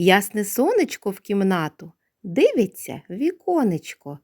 Ясне сонечко в кімнату дивиться віконечко.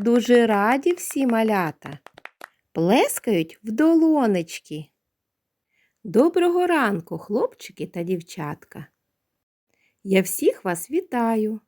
Дуже раді всі малята. Плескають в долонечки. Доброго ранку, хлопчики та дівчатка. Я всіх вас вітаю,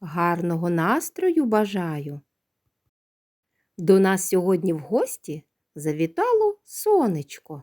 гарного настрою бажаю. До нас сьогодні в гості завітало сонечко.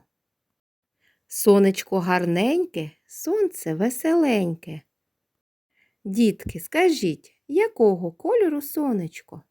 Сонечко гарненьке, сонце веселеньке. Дітки, скажіть, якого кольору сонечко?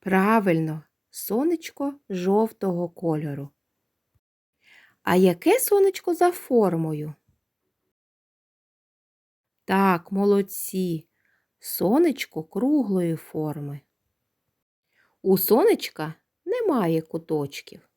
Правильно, сонечко жовтого кольору. А яке сонечко за формою? Так, молодці, сонечко круглої форми. У сонечка немає куточків.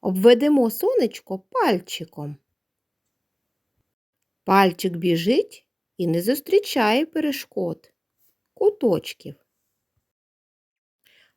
Обведемо сонечко пальчиком. Пальчик біжить і не зустрічає перешкод, куточків.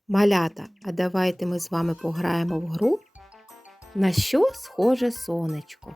Малята, а давайте ми з вами пограємо в гру, на що схоже сонечко.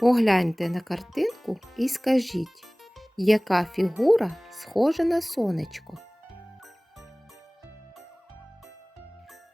Погляньте на картинку і скажіть, яка фігура схожа на сонечко.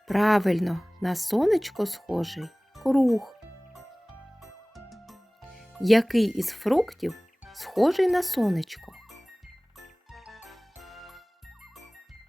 Правильно, на сонечко схожий круг. Який із фруктів схожий на сонечко?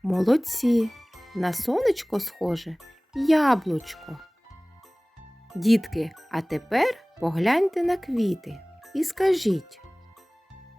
Молодці, на сонечко схоже яблучко. Дітки, а тепер погляньте на квіти і скажіть,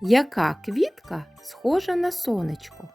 яка квітка схожа на сонечко?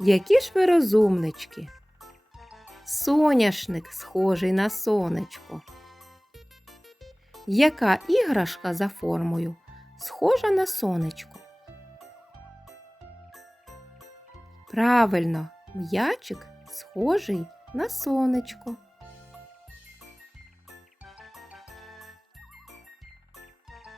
Які ж ви розумнички? Соняшник схожий на сонечко. Яка іграшка за формою схожа на сонечко? Правильно, м'ячик схожий на сонечко.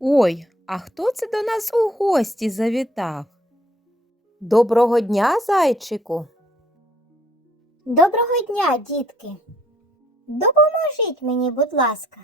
Ой, а хто це до нас у гості завітав? Доброго дня, зайчику. Доброго дня, дітки. Допоможіть мені, будь ласка.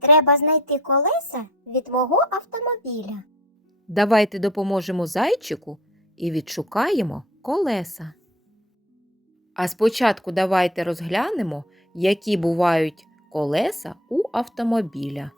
Треба знайти колеса від мого автомобіля. Давайте допоможемо зайчику і відшукаємо колеса. А спочатку давайте розглянемо, які бувають колеса у автомобіля.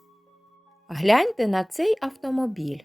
Гляньте на цей автомобіль.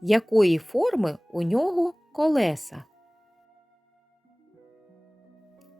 Якої форми у нього колеса?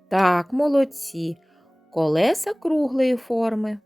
Так, молодці. Колеса круглої форми.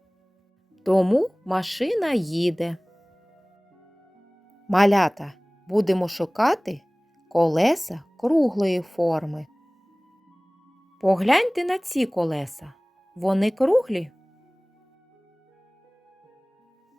Тому машина їде. Малята, будемо шукати колеса круглої форми. Погляньте на ці колеса. Вони круглі?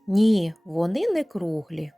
Ні, вони не круглі.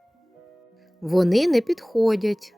Вони не підходять.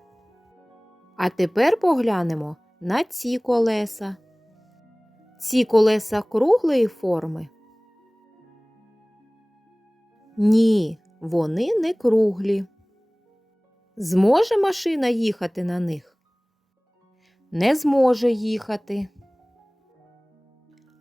А тепер поглянемо на ці колеса. Ці колеса круглої форми? Ні, вони не круглі. Зможе машина їхати на них? Не зможе їхати.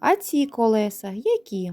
А ці колеса які?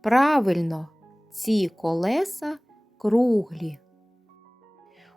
Правильно, ці колеса круглі.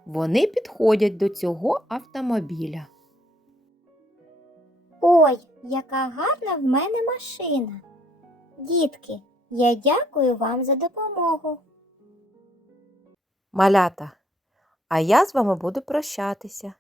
Вони підходять до цього автомобіля. Ой, яка гарна в мене машина. Дітки, я дякую вам за допомогу. Малята, а я з вами буду прощатися.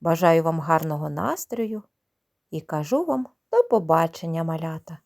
Бажаю вам гарного настрою і кажу вам до побачення, малята.